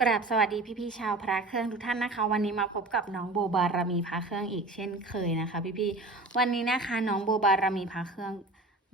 กราบสวัสดีพี่ๆชาวพระเครื่องทุกท่านนะคะ วันนี้มาพบกับน้องโบบารมีพระเครื่องอีกเช่นเคยนะคะ พี่ๆวันนี้นะคะน้องโบบารมีพระเครื่อง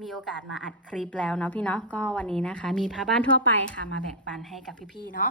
มีโอกาสมาอัดคลิปแล้วเนาะพี่เนาะก็วันนี้นะคะ มีพระบ้านทั่วไปค่ะมาแบ่งปันให้กับพี่ๆเนาะ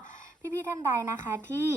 พี่ๆท่านใดนะคะที่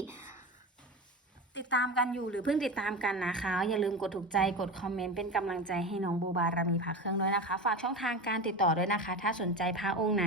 ติดตามกันอยู่หรือเพิ่งติดตามกันนะคะ อย่าลืมกดถูกใจกดคอมเมนต์เป็นกำลังใจให้น้องโบบารามีพระเครื่องด้วยนะคะ ฝากช่องทางการติดต่อด้วยนะคะ ถ้าสนใจพระองค์ไหน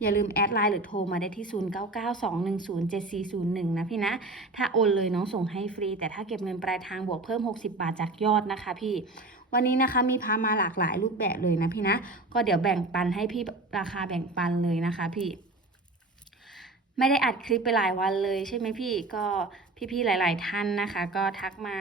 อย่าลืมแอดไลน์หรือโทรมาได้ที่ 0992107401 นะพี่นะ ถ้าโอนเลยน้องส่งให้ฟรี แต่ถ้าเก็บเงินปลายทางบวกเพิ่ม 60 บาทจากยอดนะคะพี่วันนี้นะคะมีพามาหลากหลายรูปแบบเลยนะพี่นะ ก็เดี๋ยวแบ่งปันให้พี่ราคาแบ่งปันเลยนะคะพี่ ไม่ได้อัดคลิปไปหลายวันเลยใช่ไหมพี่ก็ พี่ๆหลาย ๆ ท่านนะคะ ก็ทักมา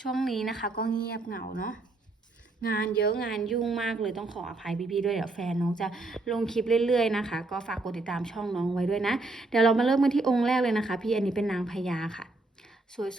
ช่วงนี้นะคะ ก็เงียบเหงาเนาะงานเยอะงานยุ่งมากเลยต้องขออภัยพี่ๆด้วยเดี๋ยวแฟนน้องจะลงคลิปเรื่อย ๆ นะคะ ก็ฝากกดติดตามช่องน้องไว้ด้วยนะ เดี๋ยวเรามาเริ่มกันที่องค์แรกเลยนะคะ พี่อันนี้เป็นนางพญาค่ะ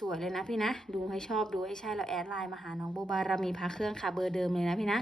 สวยๆเลยนะพี่นะ ดูให้ชอบดูให้ใช่เราแอดไลน์มาหาน้องโบบารมีพาเครื่องค่ะเบอร์เดิมเลยนะพี่นะ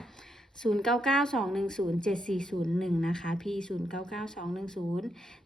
0 9 9 2 1 0 7 4 0 1นะคะพี่0 9 9 2 1 0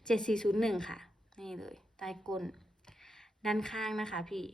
7 4 0 1ค่ะนี่เลย ต้ก้น ด้านข้างนะคะพี่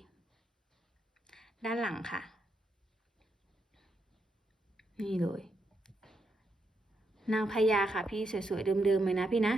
ด้านหลังค่ะ นี่เลย นางพญาค่ะพี่สวยๆเดิมๆเลยนะพี่นะ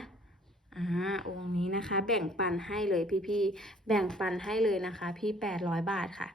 อ่าองค์นี้นะคะ แบ่งปันให้เลยพี่ๆแบ่งปันให้เลยนะคะ พี่แปดร้อยบาทค่ะ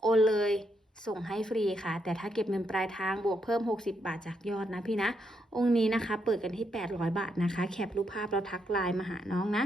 โอนเลยส่งให้ฟรีค่ะ แต่ถ้าเก็บเงินปลายทางบวกเพิ่ม 60 บาทจากยอดนะพี่นะ องค์นี้นะคะ เปิดกันที่ 800 บาทนะคะ แคปรูปภาพแล้วทักไลน์มาหาน้องนะ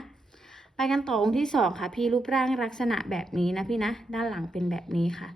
ไปกันต่อองค์ที่สองค่ะ พี่รูปร่างลักษณะแบบนี้นะพี่นะ ด้านหลังเป็นแบบนี้ค่ะ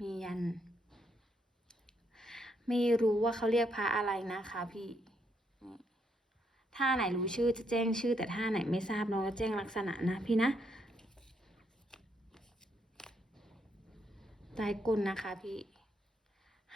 มียัน ไม่รู้ว่าเขาเรียกพระอะไรนะคะพี่ถ้าไหนรู้ชื่อจะแจ้งชื่อ แต่ถ้าไหนไม่ทราบน้องจะแจ้งลักษณะนะพี่นะใต้ก้นนะคะพี่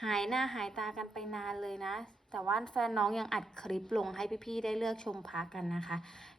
หายหน้าหายตากันไปนานเลยนะ แต่ว่าแฟนน้องยังอัดคลิปลงให้พี่ๆได้เลือกชมพระกันนะคะ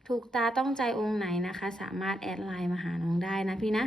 ถูกตาต้องใจองค์ไหนนะคะ สามารถแอดไลน์มาหาน้องได้นะพี่นะ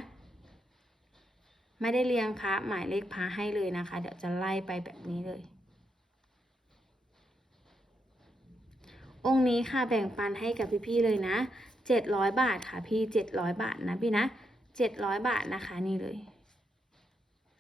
ไม่ได้เรียงพระหมายเลขพระให้เลยนะคะ เดี๋ยวจะไล่ไปแบบนี้เลย องค์นี้ค่ะแบ่งปันให้กับพี่ๆเลยนะ700บาทค่ะพี่700บาทนะพี่นะ700บาทนะคะนี่เลย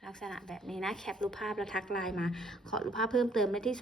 ลักษณะแบบนี้นะ แคปรูปภาพแล้วทักไลน์มา ขอรูปภาพเพิ่มเติมได้ที่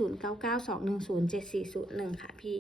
0992107401 ค่ะพี่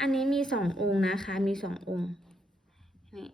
อันนี้มีสององค์นะคะ มีสององค์ นี่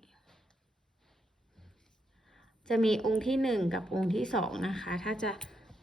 จะมีองค์ที่หนึ่งกับองค์ที่สองนะคะ ถ้าจะ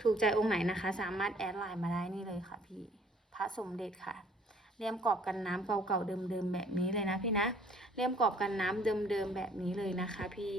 ถูกใจองค์ไหนนะคะ สามารถแอดไลน์มาได้นี่เลยค่ะพี่ พระสมเด็จค่ะเลี่ยมกรอบกันน้ำเก่าๆเดิมๆแบบนี้เลยนะพี่นะเลี่ยมกรอบกันน้ำเดิมๆแบบนี้เลยนะคะ พี่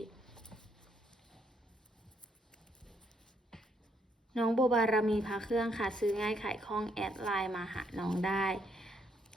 น้องโบบารมีพาเครื่องค่ะ ซื้อง่ายขายคล่องแอดไลน์มาหาน้องได้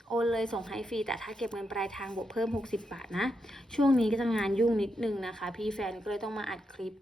โอนเลยส่งให้ฟรี แต่ถ้าเก็บเงินปลายทางบวกเพิ่ม 60 บาทนะ ช่วงนี้ก็จะงานยุ่งนิดนึงนะคะ พี่แฟนก็เลยต้องมาอัดคลิป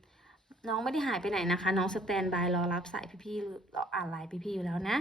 น้องไม่ได้หายไปไหนนะคะ น้องสแตนบายรอรับสายพี่ๆหรือออ่านไลน์พี่ๆอยู่แล้วนะ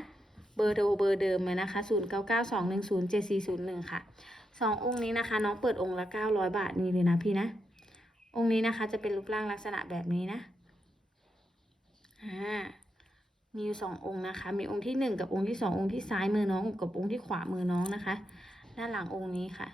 เบอร์โทรเบอร์เดิมเลยนะคะ 0 9 9 2 1 0 7 4 0 1 ค่ะสององค์นี้นะคะ น้องเปิดองค์ละ 900 บาทนี่เลยนะพี่นะ องค์นี้นะคะจะเป็นรูปร่างลักษณะแบบนี้นะอ่า มีอยู่สององค์นะคะ มีองค์ที่หนึ่งกับองค์ที่สององค์ที่ซ้ายมือน้องกับองค์ที่ขวามือน้องนะคะ ด้านหลังองค์นี้ค่ะ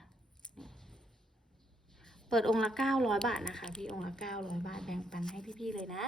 เปิดองค์ละเก้าร้อยบาทนะคะ พี่องค์ละเก้าร้อยบาทแบ่งปันให้พี่ๆเลยนะ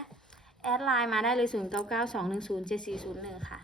แอดไลน์มาได้เลยศูนย์เก้าเก้าสองหนึ่งศูนย์เจ็ดสี่ศูนย์หนึ่งค่ะ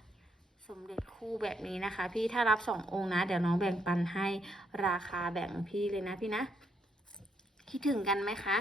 สมเด็จคู่แบบนี้นะคะ พี่ถ้ารับสององค์นะ เดี๋ยวน้องแบ่งปันให้ราคาแบ่งพี่เลยนะพี่นะ คิดถึงกันไหมคะ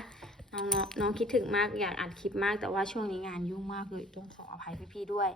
น้องน้องคิดถึงมากอยากอัดคลิปมากแต่ว่าช่วงนี้งานยุ่งมากเลยต้องขออภัยพี่ๆด้วย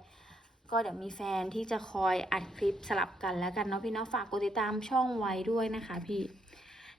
ก็เดี๋ยวมีแฟนที่จะคอยอัดคลิปสลับกันแล้วกันเนาะพี่เนาะฝากกดติดตามช่องไว้ด้วยนะคะ พี่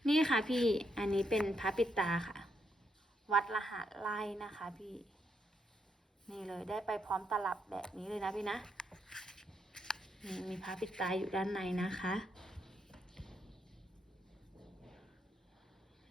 นี่ค่ะพี่อันนี้เป็นพระปิดตาค่ะ วัดรหัสไล่นะคะ พี่ นี่เลยได้ไปพร้อมตลับแบบนี้เลยนะพี่นะนี่มีพระปิดตาอยู่ด้านในนะคะ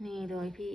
นี่เลยพี่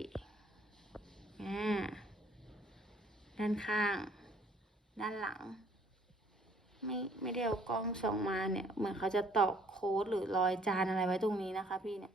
ด้านข้าง ด้านหลัง ไม่ไม่ได้เอากล้องส่องมาเนี่ย เหมือนเขาจะตอกโค้ดหรือรอยจานอะไรไว้ตรงนี้นะคะพี่เนี่ย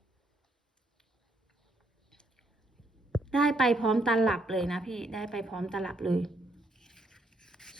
ได้ไปพร้อมตลับเลยนะพี่ ได้ไปพร้อมตลับเลย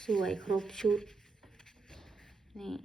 สวยครบชุด นี่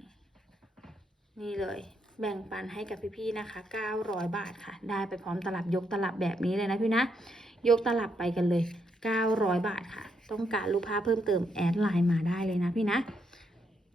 นี่เลยแบ่งปันให้กับพี่ๆนะคะ 900 บาทค่ะ ได้ไปพร้อมตลับยกตลับแบบนี้เลยนะพี่นะ ยกตลับไปกันเลย 900 บาทค่ะ ต้องการรูปภาพเพิ่มเติมแอดไลน์มาได้เลยนะพี่นะ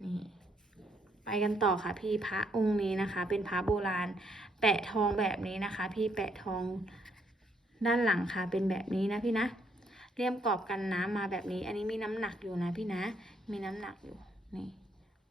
นี่ ไปกันต่อค่ะ พี่พระองค์นี้นะคะ เป็นพระโบราณ แปะทองแบบนี้นะคะ พี่แปะทองด้านหลังค่ะ เป็นแบบนี้นะพี่นะเลี่ยมกรอบกันน้ำมาแบบนี้ อันนี้มีน้ำหนักอยู่นะพี่นะ มีน้ำหนักอยู่ นี่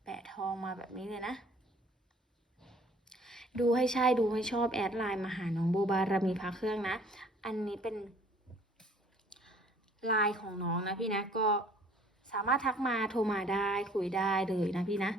แปะทองมาแบบนี้เลยนะดูให้ใช่ดูให้ชอบแอดไลน์มาหาน้องโบบารมีพระเครื่องนะ อันนี้เป็น ไลน์ของน้องนะพี่นะก็สามารถทักมาโทรมาได้คุยได้เลยนะพี่นะ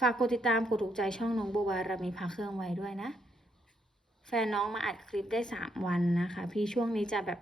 ฝากกดติดตามกดถูกใจช่องน้องโบบารมีพระเครื่องไว้ด้วยนะ แฟนน้องมาอัดคลิปได้สามวันนะคะ พี่ช่วงนี้จะแบบ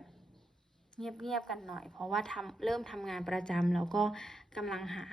เงียบๆกันหน่อย เพราะว่าทำเริ่มทำงานประจำแล้วก็กำลังหา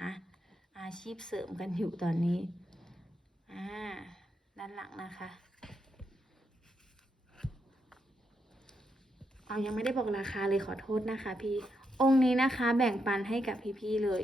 อาชีพเสริมกันอยู่ตอนนี้ อ่า ด้านหลังนะคะ เอายังไม่ได้บอกราคาเลยขอโทษนะคะ พี่ องค์นี้นะคะแบ่งปันให้กับพี่ๆเลย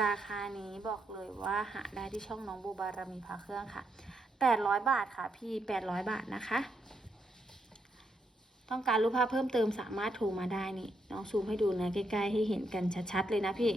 ราคานี้บอกเลยว่าหาได้ที่ช่องน้องโบบารมีพระเครื่องค่ะ800บาทค่ะพี่800บาทนะคะ ต้องการรูปภาพเพิ่มเติมสามารถโทรมาได้นี่น้องซูมให้ดูนะใกล้ๆให้เห็นกันชัดๆเลยนะพี่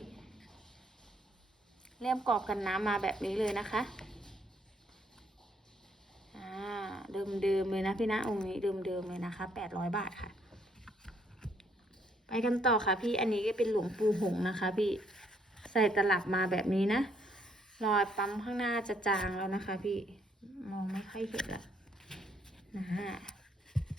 เลี่ยมกรอบกันน้ำมาแบบนี้เลยนะคะอ่าเดิมๆเลยนะพี่นะองค์นี้เดิมๆเลยนะคะ800บาทค่ะ ไปกันต่อค่ะพี่อันนี้ก็เป็นหลวงปู่หงนะคะ พี่ใส่ตลับมาแบบนี้นะรอยปั๊มข้างหน้าจะจางแล้วนะคะ พี่มองไม่ค่อยเห็นละนะ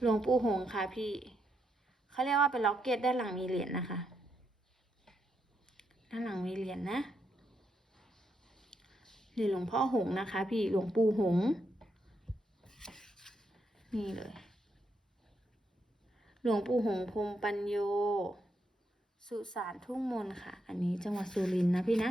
หลวงปู่หงค่ะพี่เขาเรียกว่าเป็นล็อกเก็ตด้านหลังมีเหรียญนะคะ ด้านหลังมีเหรียญนะเหรียญหลวงพ่อหงนะคะ พี่หลวงปู่หงนี่เลย หลวงปู่หงพรมปัญโย สุสานทุ่งมนค่ะ อันนี้จังหวัดสุรินทร์นะพี่นะ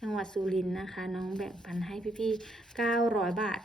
จังหวัดสุรินทร์นะคะ น้องแบ่งปันให้พี่ๆเก้าร้อยบาท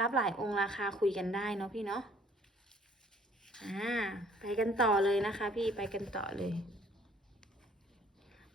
รับหลายองค์ราคาคุยกันได้เนาะพี่เนาะ อ่า ไปกันต่อเลยนะคะ พี่ไปกันต่อเลย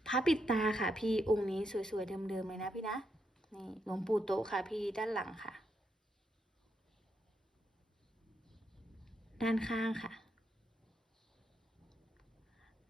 พระปิดตาค่ะพี่องค์นี้สวยๆเดิมๆเลยนะพี่นะ นี่หลวงปู่โตค่ะพี่ด้านหลังค่ะ ด้านข้างค่ะ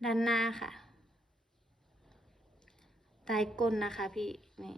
ด้านหน้าค่ะใต้ก้นนะคะพี่นี่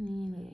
นี่เลย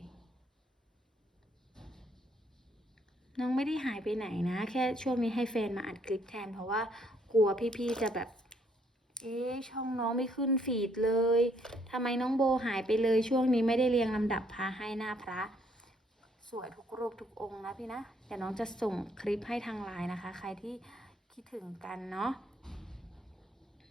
น้องไม่ได้หายไปไหนนะ แค่ช่วงนี้ให้แฟนมาอัดคลิปแทน เพราะว่ากลัวพี่ๆจะแบบ เอ๊ะช่องน้องไม่ขึ้นฟีดเลยทำไมน้องโบหายไปเลย ช่วงนี้ไม่ได้เรียงลำดับพระให้หน้าพระ วยทุกรูปทุกองค์นะพี่นะ เดี๋ยวน้องจะส่งคลิปให้ทางไลน์นะคะ ใครที่คิดถึงกันเนาะ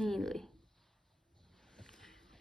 นี่เลย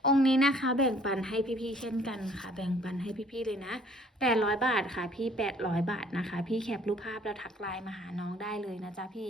องค์นี้นะคะ แบ่งปันให้พี่ๆเช่นกันค่ะ แบ่งปันให้พี่ๆเลยนะ800บาทค่ะ พี่800บาทนะคะ พี่แคปรูปภาพแล้วทักไลน์มาหาน้องได้เลยนะจ๊ะพี่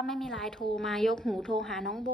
ถ้าไม่มีไลน์โทรมายกหูโทรหาน้องโบ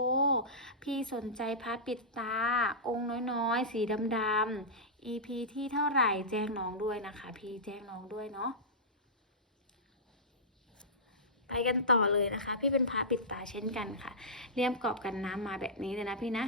พี่สนใจพระปิดตา องค์น้อยๆ สีดำๆ EP ที่เท่าไหร่แจ้งน้องด้วยนะคะ พี่แจ้งน้องด้วยเนาะไปกันต่อเลยนะคะ พี่เป็นพระปิดตาเช่นกันค่ะเลี่ยมกรอบกันน้ำมาแบบนี้เลยนะพี่นะ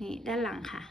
นี่ด้านหลังค่ะ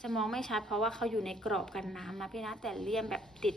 จะมองไม่ชัดเพราะว่าเขาอยู่ในกรอบกันน้ำนะพี่นะแต่เลี่ยมแบบติด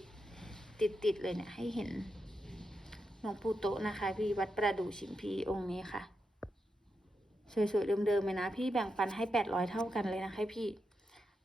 ติดติดเลยเนี่ยให้เห็น หลวงปู่โตะนะคะ พี่วัดประดู่ชิมพีองค์นี้ค่ะ สวยๆเดิมๆเลยนะ พี่แบ่งปันให้แปดร้อยเท่ากันเลยนะคะพี่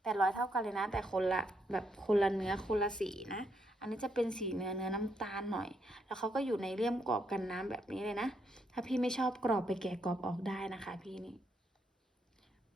แปดร้อยเท่ากันเลยนะ แต่คนละแบบคนละเนื้อคนละสีนะ อันนี้จะเป็นสีเนื้อเนื้อน้ำตาลหน่อย แล้วเขาก็อยู่ในเลี่ยมกรอบกันน้ำแบบนี้เลยนะ ถ้าพี่ไม่ชอบกรอบไปแกะกรอบออกได้นะคะ พี่นี่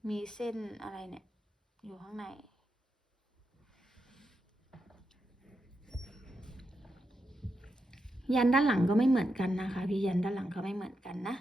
มีเส้นอะไรเนี่ย อยู่ข้างใน ยันด้านหลังก็ไม่เหมือนกันนะคะ พี่ยันด้านหลังก็ไม่เหมือนกันนะ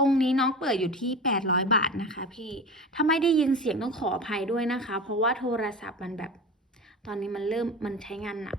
องค์นี้น้องเปิดอยู่ที่ 800 บาทนะคะ พี่ถ้าไม่ได้ยินเสียงต้องขออภัยด้วยนะคะ เพราะว่าโทรศัพท์มันแบบ ตอนนี้มันเริ่มมันใช้งานหนัก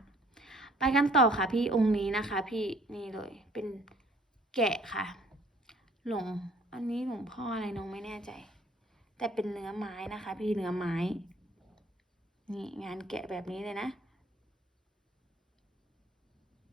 ไปกันต่อค่ะ พี่องค์นี้นะคะ พี่นี่เลย เป็นแกะค่ะ หลวงอันนี้หลวงพ่ออะไรน้องไม่แน่ใจ แต่เป็นเนื้อไม้นะคะ พี่เนื้อไม้ นี่งานแกะแบบนี้เลยนะ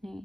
นี่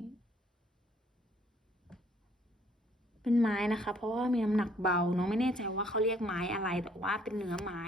เป็นไม้นะคะ เพราะว่ามีน้ำหนักเบาน้องไม่แน่ใจว่าเขาเรียกไม้อะไรแต่ว่าเป็นเนื้อไม้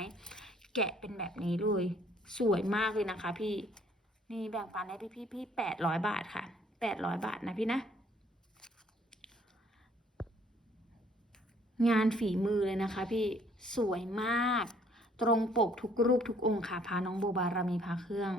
แกะเป็นแบบนี้เลย สวยมากเลยนะคะ พี่นี่แบ่งปันให้พี่พี่พี่แปดร้อยบาทค่ะแปดร้อยบาทนะพี่นะ งานฝีมือเลยนะคะ พี่สวยมาก ตรงปกทุกรูปทุกองค์ค่ะพาน้องโบบารามีพาเครื่อง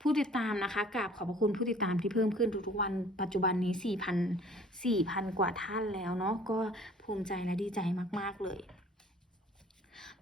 ผู้ติดตามนะคะกราบขอบพระคุณผู้ติดตามที่เพิ่มขึ้นทุกๆวันปัจจุบันนี้ 4,000 4,000 กว่าท่านแล้วเนาะก็ภูมิใจและดีใจมากๆเลย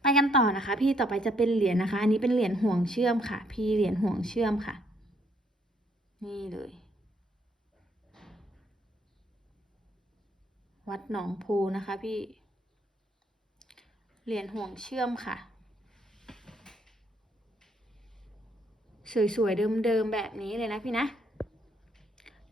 ไปกันต่อนะคะ พี่ต่อไปจะเป็นเหรียญนะคะ อันนี้เป็นเหรียญห่วงเชื่อมค่ะ พี่เหรียญห่วงเชื่อมค่ะ นี่เลย วัดหนองโพนะคะ พี่เหรียญห่วงเชื่อมค่ะ สวยๆ เดิมๆ แบบนี้เลยนะพี่นะ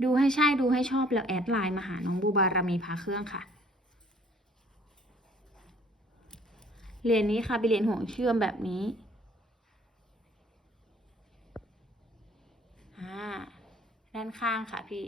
ดูให้ใช่ดูให้ชอบแล้วแอดไลน์มาหาน้องบูบารามีพาเครื่องค่ะเหรียญนี้ค่ะเป็นเหรียญห่วงเชื่อมแบบนี้อ่าด้านข้างค่ะพี่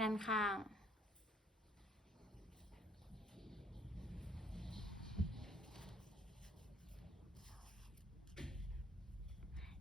ด้านข้าง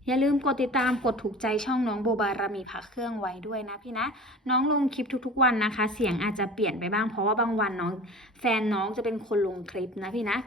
อย่าลืมกดติดตามกดถูกใจช่องน้องโบบารมีพักเครื่องไว้ด้วยนะพี่นะ น้องลงคลิปทุกๆวันนะคะ เสียงอาจจะเปลี่ยนไปบ้างเพราะว่าบางวันน้องแฟนน้องจะเป็นคนลงคลิปนะพี่นะ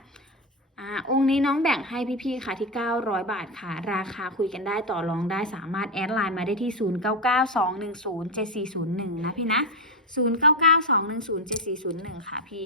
อ่าองค์นี้น้องแบ่งให้พี่ๆค่ะที่ 900 บาทค่ะ ราคาคุยกันได้ต่อรองได้สามารถแอดไลน์มาได้ที่ 0992107401 นะพี่นะ 0992107401 ค่ะพี่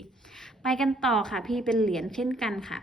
ไปกันต่อค่ะพี่เป็นเหรียญเช่นกันค่ะ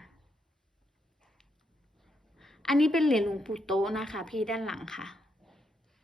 อันนี้เป็นเหรียญหลวงปู่โตนะคะ พี่ด้านหลังค่ะ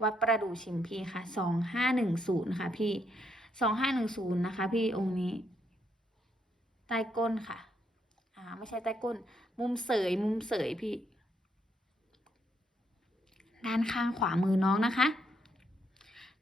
วัดประดู่ชิมพีค่ะสองห้าหนึ่งศูนย์ค่ะ พี่สองห้าหนึ่งศูนย์นะคะ พี่องค์นี้ใต้ก้นค่ะ อ่า ไม่ใช่ใต้ก้น มุมเสยมุมเสยพี่ ด้านข้างขวามือน้องนะคะ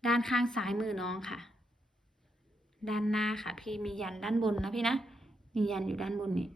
ด้านข้างซ้ายมือน้องค่ะ ด้านหน้าค่ะ พี่มียันด้านบนนะพี่นะ มียันอยู่ด้านบนนี่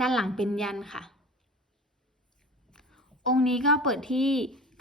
ด้านหลังเป็นยันค่ะ องค์นี้ก็เปิดที่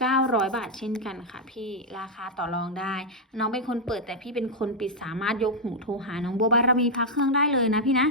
900 บาทเช่นกันค่ะ พี่ราคาต่อรองได้ น้องเป็นคนเปิดแต่พี่เป็นคนปิดสามารถยกหูโทรหาน้องโบบารมีพักเครื่องได้เลยนะพี่นะ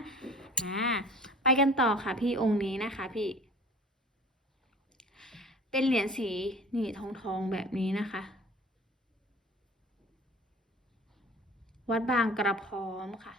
อ่าไปกันต่อค่ะพี่องค์นี้นะคะพี่ เป็นเหรียญสีนี่ทองทองๆแบบนี้นะคะ วัดบางกระพร้อมค่ะ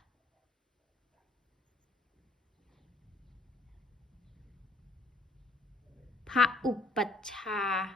พระอุปัชฌาย์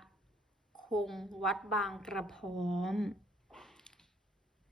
คงวัดบางกระพร้อม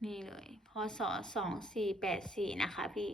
นี่เลยพศสองสี่แปดสี่นะคะพี่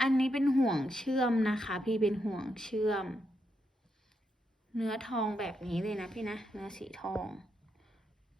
อันนี้เป็นห่วงเชื่อมนะคะ พี่เป็นห่วงเชื่อม เนื้อทองแบบนี้เลยนะพี่นะ เนื้อสีทอง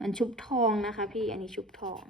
มันชุบทองนะคะ พี่อันนี้ชุบทอง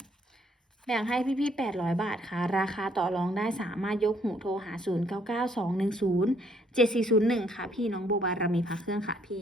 แบ่งให้พี่ๆแปดร้อยบาทค่ะ ราคาต่อรองได้สามารถยกหูโทรหาศูนย์เก้าเก้าสองหนึ่งศูนย์เจ็ดสี่ศูนย์หนึ่งค่ะ พี่น้องโบบารามีพักเครื่องค่ะพี่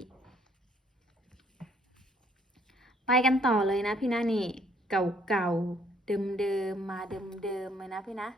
ไปกันต่อเลยนะพี่นะนี่ เก่าๆ เดิมๆ มาเดิมๆเลยนะพี่นะ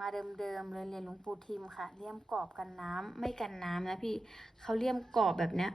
มาเดิมๆเลยเรียนหลวงปู่ทิมค่ะ เลี่ยมกรอบกันน้ำไม่กันน้ำนะพี่เขาเลี่ยมกรอบแบบเนี้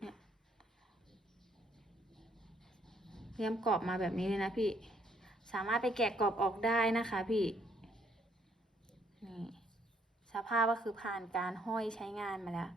เนี่ยเลี่ยมกรอบมาแบบนี้เลยนะพี่ สามารถไปแกะกรอบออกได้นะคะพี่นี่สภาพก็คือผ่านการห้อยใช้งานมาแล้ว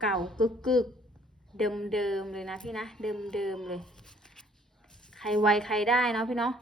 เก่าๆกึกๆเดิมๆเลยนะพี่นะเดิมๆเลย ใครไวใครได้เนาะพี่เนาะ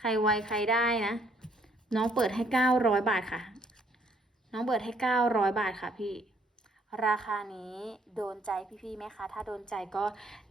ใครไวใครได้นะ น้องเปิดให้เก้าร้อยบาทค่ะ น้องเปิดให้เก้าร้อยบาทค่ะพี่ราคานี้โดนใจพี่ๆไหมคะ ถ้าโดนใจก็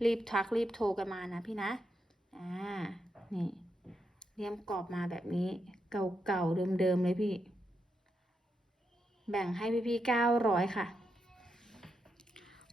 รีบทักรีบโทรกันมานะพี่นะ อ่า นี่เลี่ยมกรอบมาแบบนี้ เก่าๆ เดิมๆ เลยพี่ แบ่งให้พี่ๆเก้าร้อยค่ะ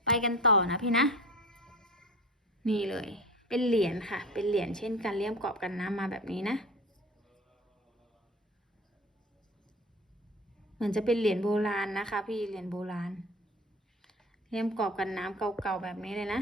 ไปกันต่อนะพี่นะ นี่เลย เป็นเหรียญค่ะ เป็นเหรียญเช่นกันเลี่ยมกรอบกันน้ำมาแบบนี้นะ เหมือนจะเป็นเหรียญโบราณนะคะ พี่ เหรียญโบราณเลี่ยมกรอบกันน้ำเก่าๆ แบบนี้เลยนะ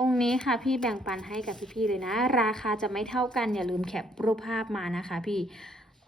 องค์นี้ค่ะพี่แบ่งปันให้กับพี่ๆเลยนะ ราคาจะไม่เท่ากันอย่าลืมแคปรูปภาพมานะคะ พี่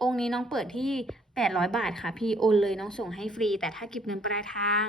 องค์นี้น้องเปิดที่ 800 บาทค่ะ พี่โอนเลยน้องส่งให้ฟรี แต่ถ้าเก็บเงินปลายทาง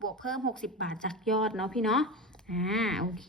บวกเพิ่ม 60 บาทจากยอดเนาะพี่เนาะอ่าโอเค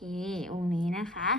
องค์นี้นะคะ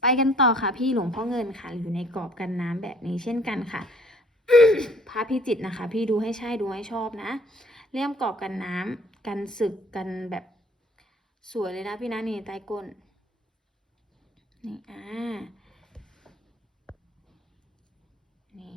ไปกันต่อค่ะพี่หลวงพ่อเงินค่ะ อยู่ในกรอบกันน้ำแบบนี้เช่นกันค่ะพระพิจิตนะคะ พี่ดูให้ใช่ดูให้ชอบนะเลี่ยมกรอบกันน้ำกันศึกกันแบบ สวยเลยนะพี่นะนี่ใต้ก้นนี่อ่านี่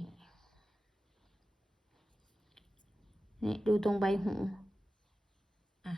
นี่ดูตรงใบหูอะ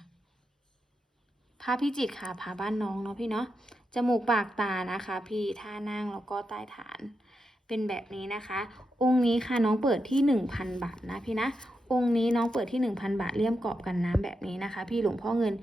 พระพิจิตรค่ะพาบ้านน้องเนาะพี่เนาะจมูกปากตานะคะ พี่ท่านั่งแล้วก็ใต้ฐานเป็นแบบนี้นะคะ องค์นี้ค่ะน้องเปิดที่ 1,000 บาทนะพี่นะองค์นี้น้องเปิดที่ 1,000 บาทเลี่ยมกรอบกันน้ำแบบนี้นะคะ พี่หลวงพ่อเงิน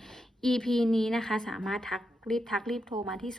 EP นี้นะคะสามารถทักรีบทักรีบโทรมาที่ 099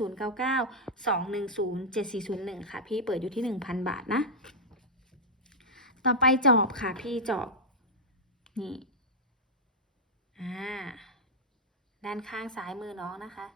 210 7401 ค่ะ พี่เปิดอยู่ที่ 1,000 บาทนะ ต่อไปจอบค่ะ พี่จอบ นี่ อ่า ด้านข้างซ้ายมือน้องนะคะ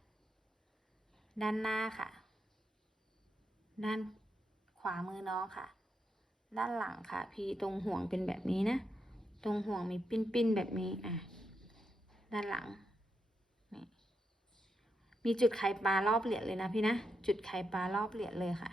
ด้านหน้าค่ะ ด้านขวามือน้องค่ะ ด้านหลังค่ะ พี่ตรงห่วงเป็นแบบนี้นะ ตรงห่วงมีปิ้นปิ้นๆแบบนี้ อะ ด้านหลัง มีจุดไข่ปลารอบเหรียญเลยนะพี่นะ จุดไข่ปลารอบเหรียญเลยค่ะ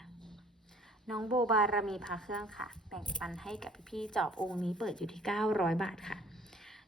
น้องโบบารมีพาเครื่องค่ะแบ่งปันให้กับพี่ๆจอบองค์นี้เปิดอยู่ที่ 900 บาทค่ะ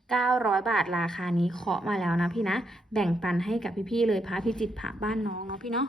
900 บาทราคานี้เคาะมาแล้วนะพี่นะ แบ่งปันให้กับพี่ๆเลยพระพิจิตรพระบ้านน้องเนาะพี่เนาะ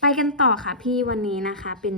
ไปกันต่อค่ะพี่วันนี้นะคะ เป็น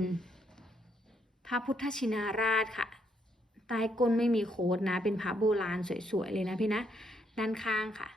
พระพุทธชินาราชค่ะใต้ก้นไม่มีโค้ดนะ เป็นพระโบราณสวยๆเลยนะพี่นะ ด้านข้างค่ะ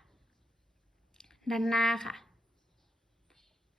ด้านหน้าค่ะ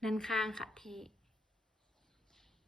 ด้านข้างค่ะพี่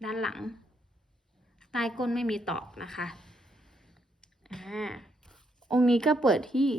ด้านหลัง ใต้ก้นไม่มีตอกนะคะอ่าองค์นี้ก็เปิดที่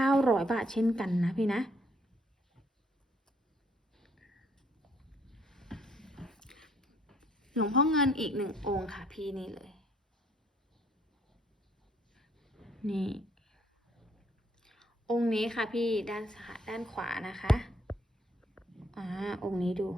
900 บาทเช่นกันนะพี่นะ หลวงพ่อเงินอีกหนึ่งองค์ค่ะพี่นี่เลย นี่ องค์นี้ค่ะพี่ด้านด้านขวานะคะอ่าองค์นี้ดู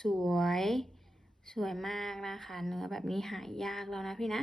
สวย สวยมากนะคะ เนื้อแบบนี้หายากแล้วนะพี่นะ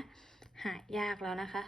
หายากแล้วนะคะ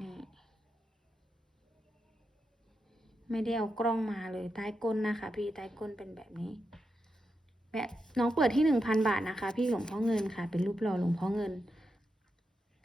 นี่ ไม่ได้เอากล้องมาเลยใต้ก้นนะคะ พี่ใต้ก้นเป็นแบบนี้แบบน้องเปิดที่หนึ่งพันบาทนะคะ พี่หลวงพ่อเงินค่ะ เป็นรูปหล่อหลวงพ่อเงิน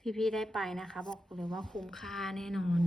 ที่พี่ได้ไปนะคะ บอกเลยว่าคุ้มค่าแน่นอน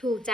ถูกใจ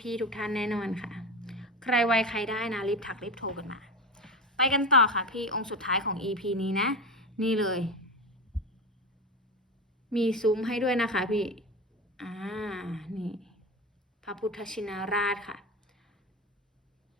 พี่ๆทุกท่านแน่นอนค่ะ ใครไวใครได้นะรีบทักรีบโทรกันมา ไปกันต่อค่ะพี่องค์สุดท้ายของ EP นี้นะ นี่เลย มีซุ้มให้ด้วยนะคะพี่อ่านี่ พระพุทธชินราชค่ะ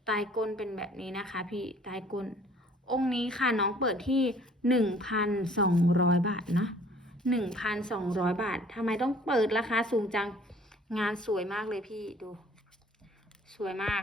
ใต้ก้นเป็นแบบนี้นะคะ พี่ใต้ก้น องค์นี้ค่ะน้องเปิดที่หนึ่งพันสองร้อยบาทนะหนึ่งพันสองร้อยบาททำไมต้องเปิดราคาสูงจังงานสวยมากเลยพี่ดู สวยมาก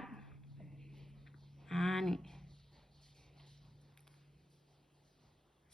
อ่านี่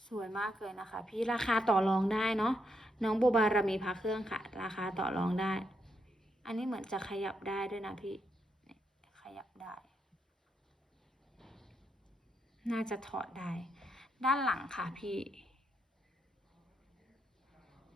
สวยมากเลยนะคะ พี่ราคาต่อรองได้เนาะน้องโบบารมีพระเครื่องค่ะ ราคาต่อรองได้ อันนี้เหมือนจะขยับได้ด้วยนะพี่นี่ขยับได้ น่าจะถอดได้ ด้านหลังค่ะพี่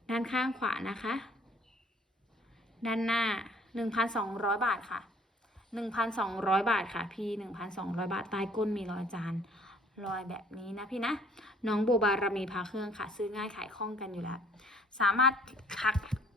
ด้านข้างขวานะคะ ด้านหน้า 1,200 บาทค่ะ 1,200 บาทค่ะ พี่ 1,200 บาทใต้ก้นมีรอยจานรอยแบบนี้นะพี่นะ น้องโบบารมีพาเครื่องค่ะ ซื้อง่ายขายคล่องกันอยู่แล้ว สามารถทัก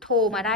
โทรมาได้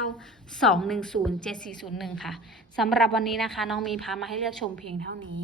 099 210 7401 ค่ะสำหรับวันนี้นะคะ น้องมีพามาให้เลือกชมเพียงเท่านี้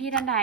พี่ๆท่านใด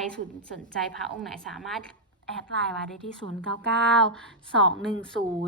สนใจพระองค์ไหนสามารถแอดไลน์มาได้ที่ 099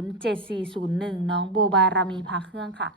210 7401 น้องโบบารมีพาเครื่องค่ะ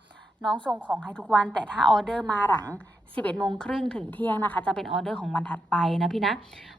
น้องส่งของให้ทุกวัน แต่ถ้าออเดอร์มาหลัง 11โมงครึ่งถึงเที่ยงนะคะ จะเป็นออเดอร์ของวันถัดไปนะพี่นะ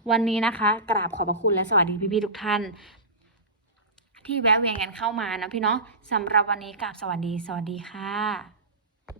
วันนี้นะคะ กราบขอบพระคุณและสวัสดีพี่ๆทุกท่าน ที่แวะเวียนกันเข้ามานะพี่เนาะสำหรับวันนี้กราบสวัสดี สวัสดีค่ะ